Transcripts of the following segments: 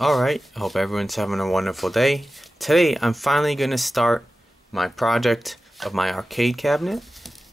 Alright, hope everyone's having a wonderful day. Today I'm finally going to start my project of my arcade cabinet.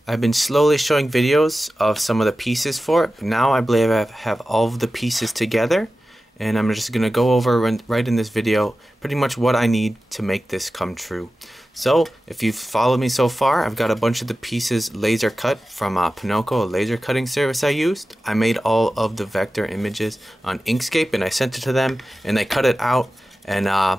I've been slowly showing videos of some of the pieces for it, now I believe I have all of the pieces together and I'm just going to go over right in this video pretty much what I need to make this come true. So if you've followed me so far, I've got a bunch of the pieces laser cut from uh, Ponoko, a laser cutting service I used. I made all of the vector images on Inkscape and I sent it to them and they cut it out and uh,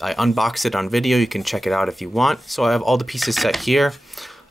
I unboxed it on video. You can check it out if you want. So I have all the pieces set here.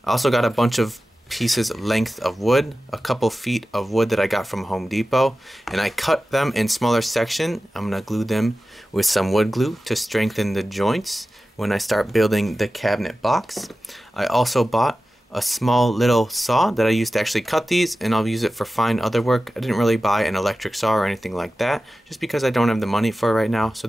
I also got a bunch of pieces length of wood, a couple feet of wood that I got from Home Depot, and I cut them in smaller section. I'm gonna glue them with some wood glue to strengthen the joints when I start building the cabinet box. I also bought a small little saw that I used to actually cut these and I'll use it for fine other work. I didn't really buy an electric saw or anything like that just because I don't have the money for it right now. So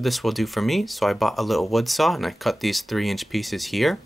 this will do for me. So I bought a little wood saw and I cut these three inch pieces here.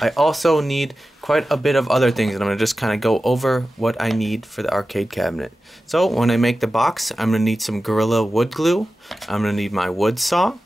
I also need quite a bit of other things and I'm going to just kind of go over what I need for the arcade cabinet. So when I make the box I'm going to need some Gorilla wood glue. I'm going to need my wood saw.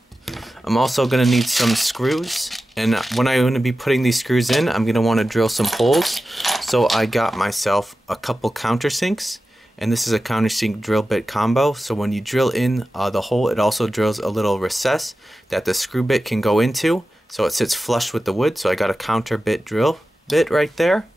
I'm also going to need some screws and when I'm going to be putting these screws in I'm going to want to drill some holes so I got myself a couple countersinks and this is a countersink drill bit combo so when you drill in uh, the hole it also drills a little recess that the screw bit can go into so it sits flush with the wood so I got a counter bit drill bit right there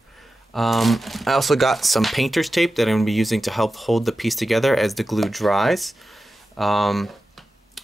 um, I also got some painter's tape that I'm going to be using to help hold the piece together as the glue dries um,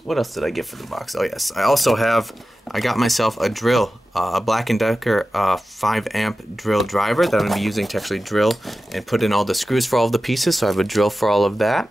what else did I get for the box? Oh yes, I also have, I got myself a drill, uh, a Black & Decker uh, 5 amp drill driver that I'm going to be using to actually drill and put in all the screws for all the pieces. So I have a drill for all of that.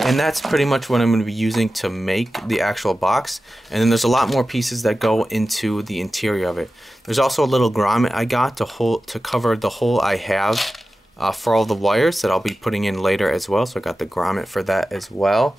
And that's pretty much what I'm going to be using to make the actual box. And then there's a lot more pieces that go into the interior of it. There's also a little grommet I got to hold to cover the hole I have uh, for all the wires that I'll be putting in later as well. So I got the grommet for that as well.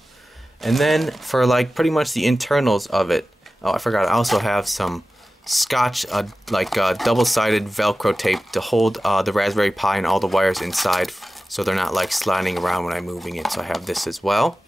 And then for like pretty much the internals of it, oh I forgot, I also have some scotch, uh, like uh, double-sided Velcro tape to hold uh, the Raspberry Pi and all the wires inside so they're not like sliding around when I'm moving it. So I have this as well.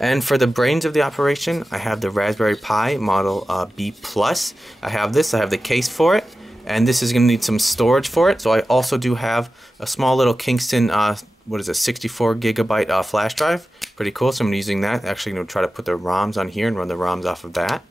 And for the brains of the operation, I have the Raspberry Pi model uh, B+. Plus. I have this, I have the case for it, and this is going to need some storage for it. So I also do have a small little Kingston uh, what is it, 64 gigabyte uh, flash drive. Pretty cool, so I'm using that. Actually going to try to put the ROMs on here and run the ROMs off of that.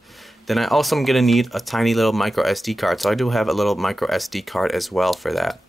Then I also am going to need a tiny little micro SD card, so I do have a little micro SD card as well for that.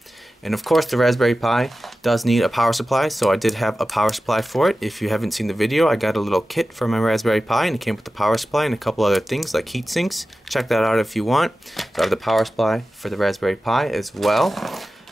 And of course the Raspberry Pi does need a power supply, so I did have a power supply for it. If you haven't seen the video, I got a little kit for my Raspberry Pi and it came with the power supply and a couple other things like heat sinks. Check that out if you want. So I have the power supply for the Raspberry Pi as well.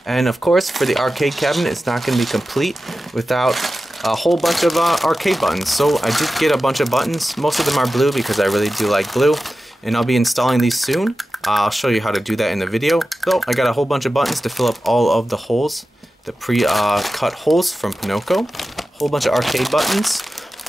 And of course, for the arcade cabinet, it's not going to be complete without a whole bunch of uh, arcade buttons. So I did get a bunch of buttons. Most of them are blue because I really do like blue. And I'll be installing these soon. I'll show you how to do that in the video. So I got a whole bunch of buttons to fill up all of the holes, the pre-cut uh, holes from Ponoko. A whole bunch of arcade buttons.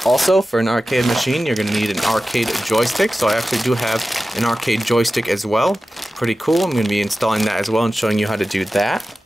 Also, for an arcade machine, you're going to need an arcade joystick. So I actually do have an arcade joystick as well. Pretty cool. I'm going to be installing that as well and showing you how to do that.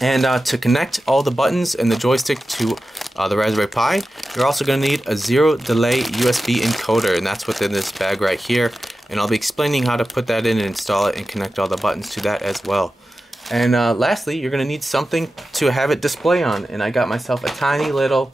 And uh, to connect all the buttons and the joystick to uh, the Raspberry Pi, you're also going to need a zero delay USB encoder, and that's within this bag right here. And I'll be explaining how to put that in and install it and connect all the buttons to that as well. And uh, lastly, you're going to need something to have it display on. And I got myself a tiny little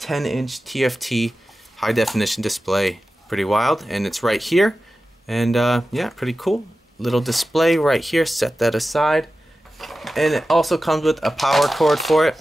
10 inch TFT high definition display. Pretty wild. And it's right here. And uh, yeah, pretty cool. Little display right here. Set that aside and it also comes with a power cord for it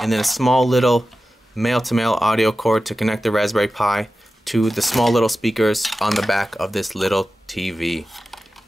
and then a small little male-to-male -male audio cord to connect the Raspberry Pi to the small little speakers on the back of this little TV.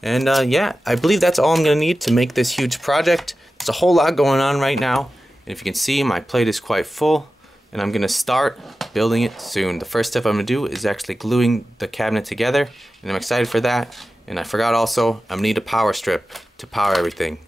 And uh, yeah, I believe that's all I'm to need to make this huge project. There's a whole lot going on right now. And if you can see, my plate is quite full. And I'm to start building it soon. The first step I'm to do is actually gluing the cabinet together. And I'm excited for that. And I forgot also, I'm to need a power strip to power everything.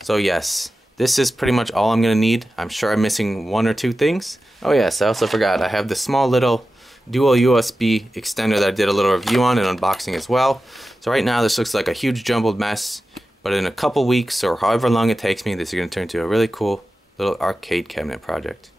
So yes, this is pretty much all I'm to need. I'm sure I'm missing one or two things. Oh yes, I also forgot. I have the small little dual USB extender that I did a little review on and unboxing as well. So right now this looks like a huge jumbled mess, but in a couple weeks or however long it takes me, this is going to turn into a really cool little arcade cabinet project.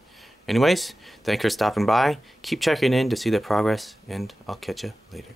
Anyways, thanks for stopping by. Keep checking in to see the progress, and I'll catch you later.